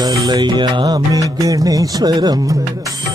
കലയാമി ഗണേശ്വരം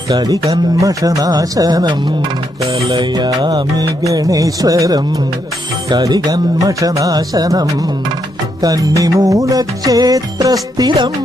കലികന്മഷനാശനം കലയാമി ഗണേശ്വരം കലികന്മഷനാശനം കന്നിമൂലക്ഷേത്രസ്ഥിരം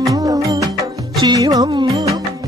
ശിവം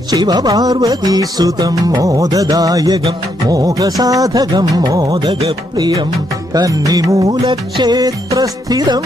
ശിവപാർവതീസുതം മോദദായകം മോഹസാധകം മോദകപ്രിയം കന്നിമൂലക്ഷേത്രസ്ഥിരം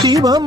ശിവം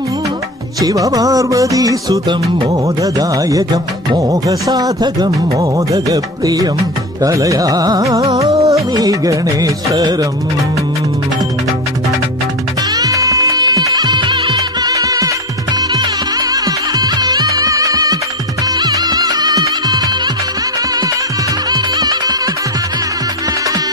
சிவபார்வதி சுதம் மோததாயகம் மோக சாதகம் மோதக பிரியம் கலையாமி கணேஸ்வரம்.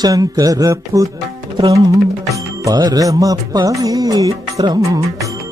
ശങ്കരപുത്രം പരമപവിത്രം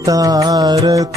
താരകോടി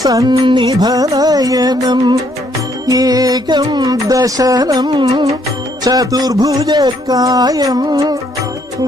സന്നിധനയനം ഏകം ദശനം ചതുർഭുജകായം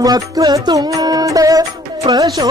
വക്രതുണ്ട പ്രശോഭിതവദനം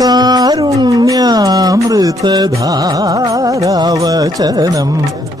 കാരുണ്യാമൃതധാരാവചനം अमृतधारावचनं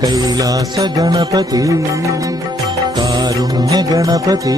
कैलासगणपति कारुण्यगणपति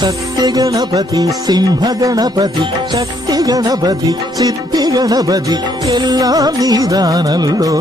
सत्यगणपति सिंहगणपति शक्तिगणपति सिद्धिगणपति एल्लां नीदानल्लो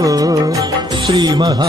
श्रीमहागणपति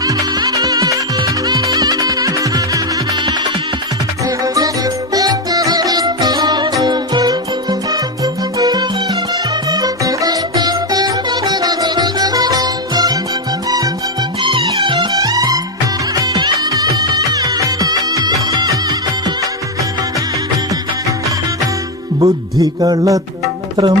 ബുദ്ധികളത്രം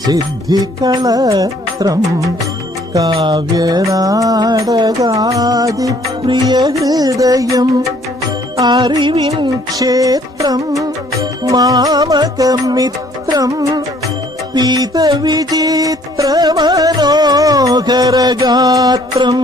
സിദ്ധികളത്രം കാവ്യനാടകാതിപ്രിയ ഹൃദയം അറിവിൻ ക്ഷേത്രം മാമകമിത്രം പീതവിചിത്രമനോഹരഗാത്രം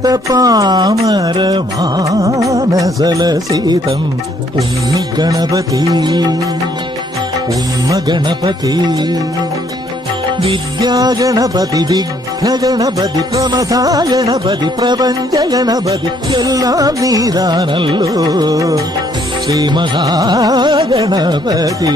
சித்த பாமர மானசல சீதம். உம்மி கணபதி உம்ம கணபதி வித்யா கணபதி விக்ன கணபதி பிரமதா கணபதி பிரபஞ்ச கணபதி எல்லாம் நீதானல்லோ. ஸ்ரீ மகா கணபதி.